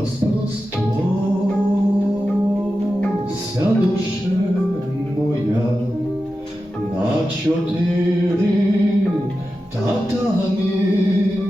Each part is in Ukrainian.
розпросторся душе моя на чотири татамі.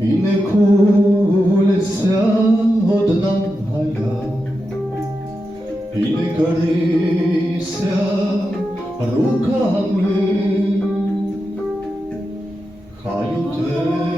І не кулися одна гая, і не корися руками, хай у тебе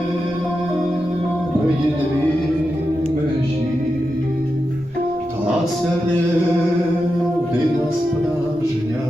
середина справжня,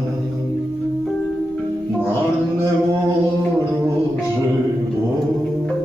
марне вороже,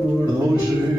ворожи,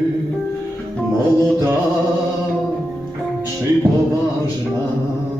молода чи поважна.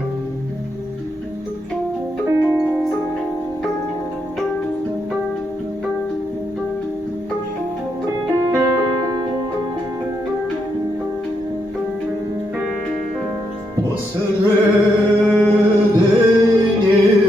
Посередині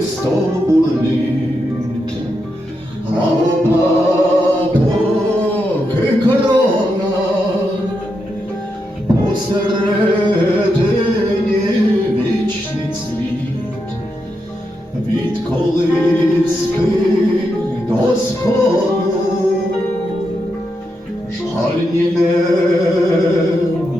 стовбур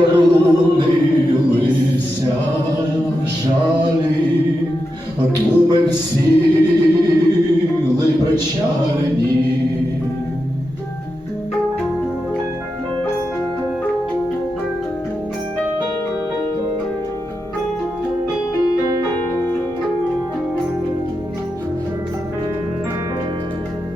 забруднилися жалі, думи всіли печальні.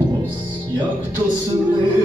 Ось як то сниться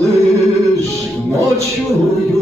лиш ночую,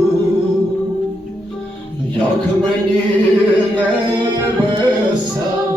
як мені небеса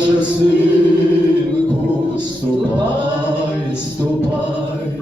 каже синку, ступай, ступай,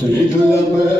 ти для мене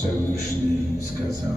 sojusz mi skazał.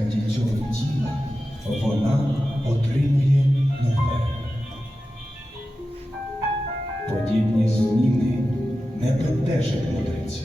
Смерті цього тіла вона отримує нове. Подібні зміни не протежать мудреця.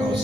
А в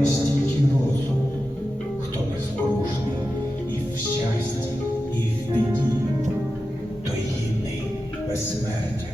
не стільки розум, хто незворушний і в щасті, і в біді, то гідний безсмертя.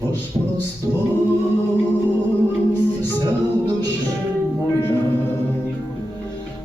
Тож простовся душа моя,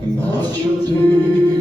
наче ти.